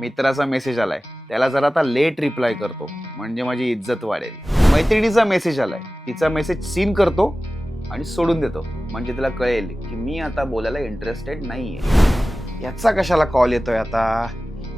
मित्राचा मेसेज आलाय. त्याला जरा आता लेट रिप्लाय करतो. म्हणजे माझी इज्जत वाढेल. मैत्रिणीचा मेसेज आलाय. तिचा मेसेज सीन करतो आणि सोडून देतो. म्हणजे तिला कळेल की मी आता बोलायला इंटरेस्टेड नाहीये. याचा कशाला कॉल येतोय आता?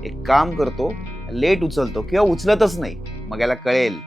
एक काम करतो. लेट उचलतो किंवा उचलतच नाही. मग याला कळेल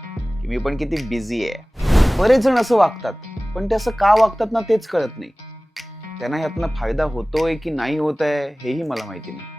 की मी पण किती बिझी आहे. बरेच जण असं वागतात. पण ते असं का वागतात ना तेच कळत नाही. त्यांना ह्यातनं फायदा होतोय की नाही होत आहे हेही मला माहिती नाही.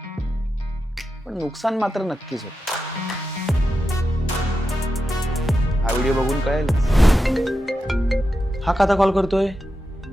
पण नुकसान मात्र नक्कीच होत. हा व्हिडिओ बघून कळेल हा का आता कॉल करतोय?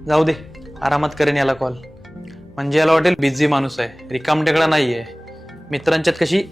जाऊ दे आरामात करेन याला कॉल म्हणजे याला वाटेल बिझी माणूस आहे रिकामटेकडा नाहीये. मित्रांच्यात कशी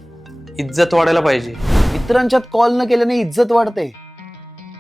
इज्जत वाढायला पाहिजे. मित्रांच्यात कॉल न केल्याने इज्जत वाढते.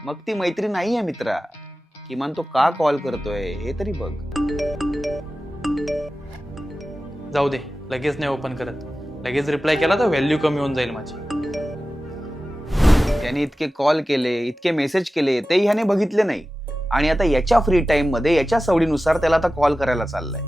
मग ती मैत्री नाही आहे मित्रा. किमान तो का कॉल करतोय हे तरी बघ. जाऊ दे लगेच नाही ओपन करत. लगेच रिप्लाय केला तर व्हॅल्यू कमी होऊन जाईल माझी. त्याने इतके कॉल केले इतके मेसेज केले ते ह्याने बघितले नाही. आणि आता याच्या फ्री टाइममध्ये याच्या सवडीनुसार त्याला आता कॉल करायला चाललाय.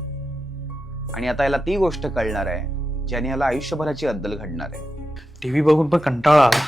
आणि आता याला ती गोष्ट कळणार आहे ज्याने याला आयुष्यभराची अद्दल घडणार आहे. टीव्ही बघून पण कंटाळा आला.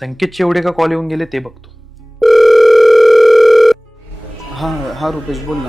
संकेतचे एवढे का कॉल येऊन गेले ते बघतो. हा हा रुपेश बोल ना.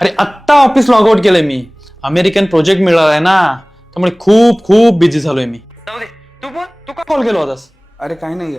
अरे आत्ता ऑफिस लॉग आउट केलंय मी. अमेरिकन प्रोजेक्ट मिळालाय ना. त्यामुळे खूप खूप बिझी झालोय मी. जाऊ दे. तू पण तू का कॉल केला होतास? अरे काय नाही.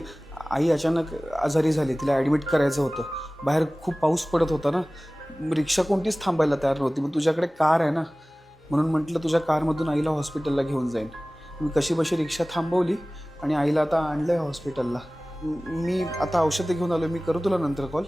आई अचानक आजारी झाली. तिला ॲडमिट करायचं होतं. बाहेर खूप पाऊस पडत होता ना. रिक्षा कोणतीच थांबायला तयार नव्हती. मग तुझ्याकडे कार आहे ना. म्हणून म्हटलं तुझ्या कारमधून आईला हॉस्पिटलला घेऊन जाईन. मी कशी बशी रिक्षा थांबवली आणि आईला आता आणलं आहे हॉस्पिटलला म- मी आता औषधं घेऊन आलो मी करू तुला नंतर कॉल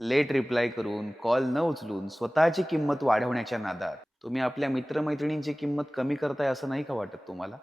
लेट रिप्लाय करून कॉल न उचलून स्वतःची किंमत वाढवण्याच्या नादात. तुम्ही आपल्या मित्रमैत्रिणींची किंमत कमी करताय असं नाही का वाटत तुम्हाला?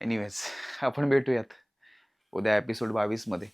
एनिवेज आपण भेटूयात उद्या एपिसोड बावीसमध्ये